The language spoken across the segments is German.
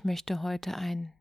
Ich möchte heute ein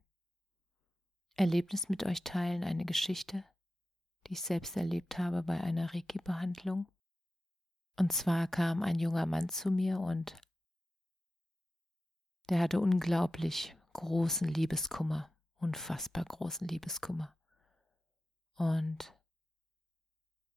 Erlebnis mit euch teilen, eine Geschichte, die ich selbst erlebt habe bei einer Reiki-Behandlung. Und zwar kam ein junger Mann zu mir und der hatte unglaublich großen Liebeskummer, unfassbar großen Liebeskummer. Und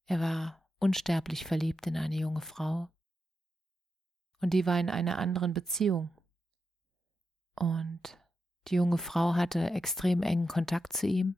er war unsterblich verliebt in eine junge Frau und die war in einer anderen Beziehung. Und die junge Frau hatte extrem engen Kontakt zu ihm.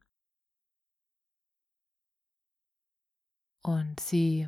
Und sie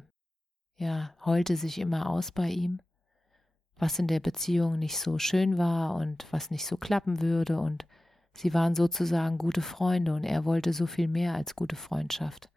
ja, heulte sich immer aus bei ihm, was in der Beziehung nicht so schön war und was nicht so klappen würde und sie waren sozusagen gute Freunde und er wollte so viel mehr als gute Freundschaft.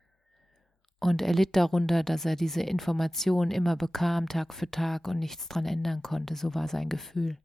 Und er litt darunter, dass er diese Information immer bekam, Tag für Tag und nichts dran ändern konnte, so war sein Gefühl.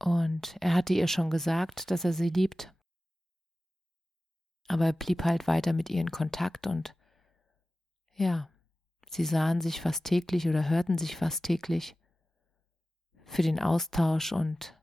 Und er hatte ihr schon gesagt, dass er sie liebt, aber er blieb halt weiter mit ihr in Kontakt und ja, sie sahen sich fast täglich oder hörten sich fast täglich für den Austausch und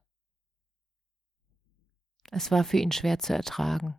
es war für ihn schwer zu ertragen,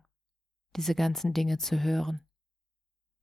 diese ganzen Dinge zu hören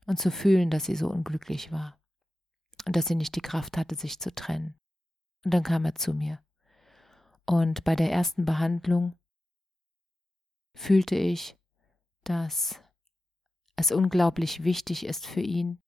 und zu fühlen, dass sie so unglücklich war und dass sie nicht die Kraft hatte, sich zu trennen. Und dann kam er zu mir. Und bei der ersten Behandlung fühlte ich, dass es unglaublich wichtig ist für ihn,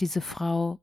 diese Frau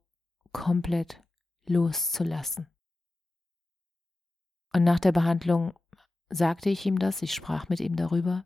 komplett loszulassen. Und nach der Behandlung sagte ich ihm das, ich sprach mit ihm darüber,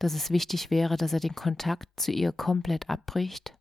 dass es wichtig wäre, dass er den Kontakt zu ihr komplett abbricht.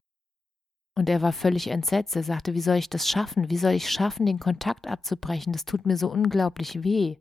Und er war völlig entsetzt. Er sagte, wie soll ich das schaffen? Wie soll ich schaffen, den Kontakt abzubrechen? Das tut mir so unglaublich weh.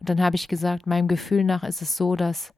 Und dann habe ich gesagt, meinem Gefühl nach ist es so, dass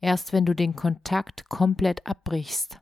erst wenn du den Kontakt komplett abbrichst,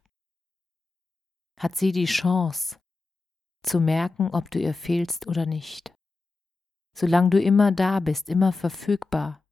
hat sie die Chance zu merken, ob du ihr fehlst oder nicht. Solange du immer da bist, immer verfügbar,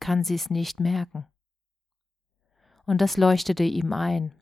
kann sie es nicht merken. Und das leuchtete ihm ein.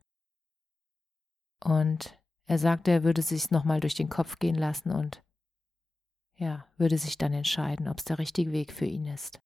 Und er sagte, er würde sich nochmal durch den Kopf gehen lassen und ja, würde sich dann entscheiden, ob es der richtige Weg für ihn ist.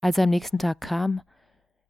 Als er am nächsten Tag kam,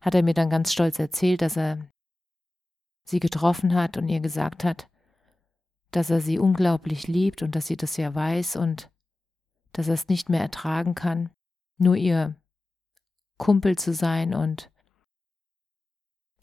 hat er mir dann ganz stolz erzählt, dass er sie getroffen hat und ihr gesagt hat, dass er sie unglaublich liebt und dass sie das ja weiß und dass er es nicht mehr ertragen kann, nur ihr Kumpel zu sein und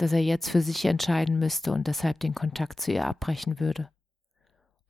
dass er jetzt für sich entscheiden müsste und deshalb den Kontakt zu ihr abbrechen würde.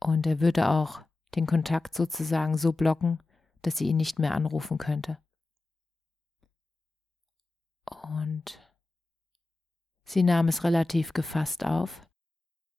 Und er würde auch den Kontakt sozusagen so blocken, dass sie ihn nicht mehr anrufen könnte. Und Sie nahm es relativ gefasst auf,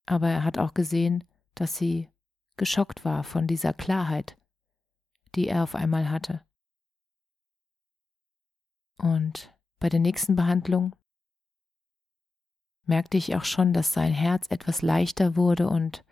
aber er hat auch gesehen, dass sie geschockt war von dieser Klarheit, die er auf einmal hatte. Und bei der nächsten Behandlung merkte ich auch schon, dass sein Herz etwas leichter wurde und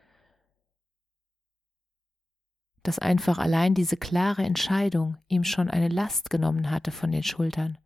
dass einfach allein diese klare Entscheidung ihm schon eine Last genommen hatte von den Schultern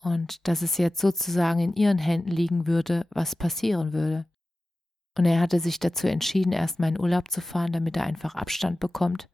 und dass es jetzt sozusagen in ihren Händen liegen würde, was passieren würde. Und er hatte sich dazu entschieden, erstmal in Urlaub zu fahren, damit er einfach Abstand bekommt,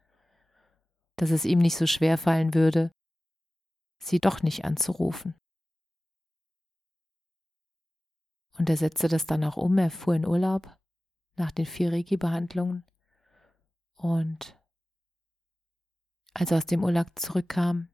dass es ihm nicht so schwer fallen würde, sie doch nicht anzurufen. Und er setzte das dann auch um, er fuhr in Urlaub nach den vier Reiki-Behandlungen und als er aus dem Urlaub zurückkam,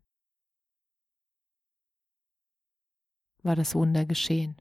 war das Wunder geschehen.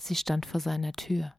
Sie stand vor seiner Tür.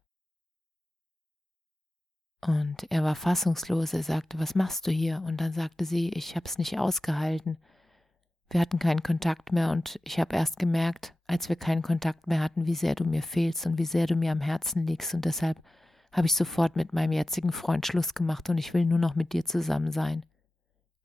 Und er war fassungslos. Er sagte, was machst du hier? Und dann sagte sie, ich habe es nicht ausgehalten. Wir hatten keinen Kontakt mehr und ich habe erst gemerkt, als wir keinen Kontakt mehr hatten, wie sehr du mir fehlst und wie sehr du mir am Herzen liegst. Und deshalb habe ich sofort mit meinem jetzigen Freund Schluss gemacht und ich will nur noch mit dir zusammen sein.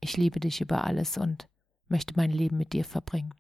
Ich liebe dich über alles und möchte mein Leben mit dir verbringen.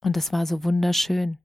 Und es war so wunderschön,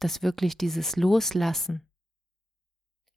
dass wirklich dieses Loslassen,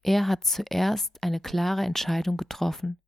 er hat zuerst eine klare Entscheidung getroffen,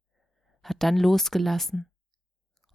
hat dann losgelassen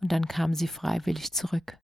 und dann kam sie freiwillig zurück.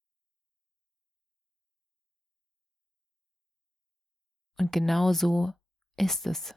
Und genau so ist es.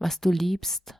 Was du liebst,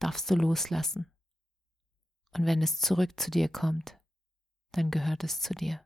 darfst du loslassen. Und wenn es zurück zu dir kommt, dann gehört es zu dir.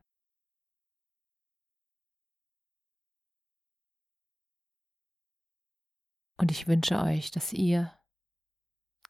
Und ich wünsche euch, dass ihr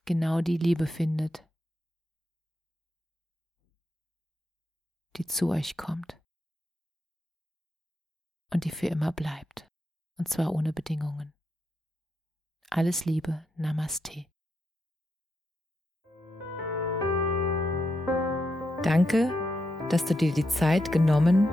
genau die Liebe findet, die zu euch kommt und die für immer bleibt, und zwar ohne Bedingungen. Alles Liebe, Namaste. Danke, dass du dir die Zeit genommen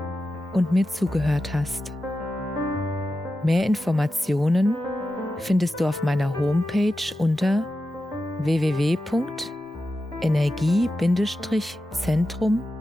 und mir zugehört hast. Mehr Informationen findest du auf meiner Homepage unter